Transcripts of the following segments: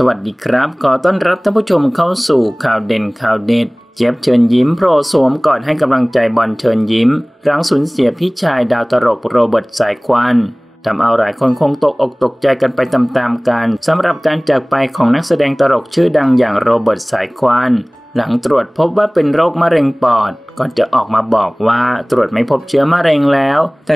สวัสดีครับ ขอต้อนรับท่านผู้ชมเข้าสู่ข่าวเด่นข่าวเด็ด เจี๊ยบเชิญยิ้มโปรสวมกอดให้กำลังใจบอลเชิญยิ้มหลังสูญเสียพี่ชายดาวตลกโรเบิร์ตสายควันทำเอาหลายคนคงตกอกตกใจกันไปตามๆกันสำหรับการจากไปของนักแสดงตลกชื่อดังอย่างโรเบิร์ตสายควันหลังตรวจพบว่าเป็นโรคมะเร็งปอดก่อนจะออกมาบอกว่าตรวจไม่พบเชื้อมะเร็งแล้ว แต่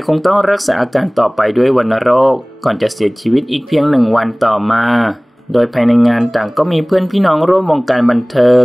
คงต้องรักษาอาการต่อไปด้วยวัณโรค ก่อนจะเสียชีวิตอีกเพียงหนึ่งวันต่อมา โดยภายในงานต่างก็มีเพื่อนพี่น้องร่วมวงการบันเทิง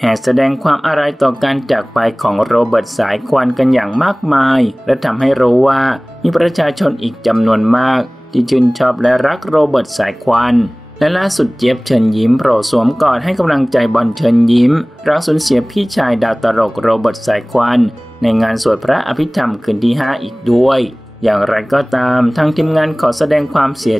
แห่แสดงความอาลัยต่อการจากไปของโรเบิร์ตสายควันกันอย่างมากมาย และทำให้รู้ว่ามีประชาชนอีกจำนวนมาก ที่ชื่นชอบและรักโรเบิร์ตสายควันและล่าสุดเจี๊ยบเชิญยิ้มโผล่สวมกอดให้กำลังใจบอลเชิญยิ้มรังสูญเสียพี่ชายดาวตลกโรเบิร์ตสายควัน ในงานสวดพระอภิธรรมคืนที่ 5 อีกด้วย อย่างไรก็ตามทางทีมงานขอแสดงความเสีย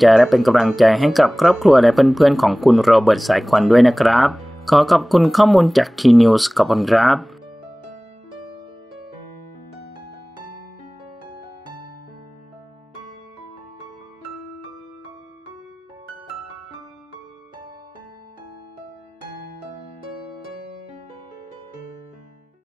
ใจและเป็นกำลังใจให้กับครอบครัวและเพื่อนๆของคุณโรเบิร์ตสายควันด้วยนะครับ ขอขอบคุณข้อมูลจากทีนิวส์ขอบคุณครับ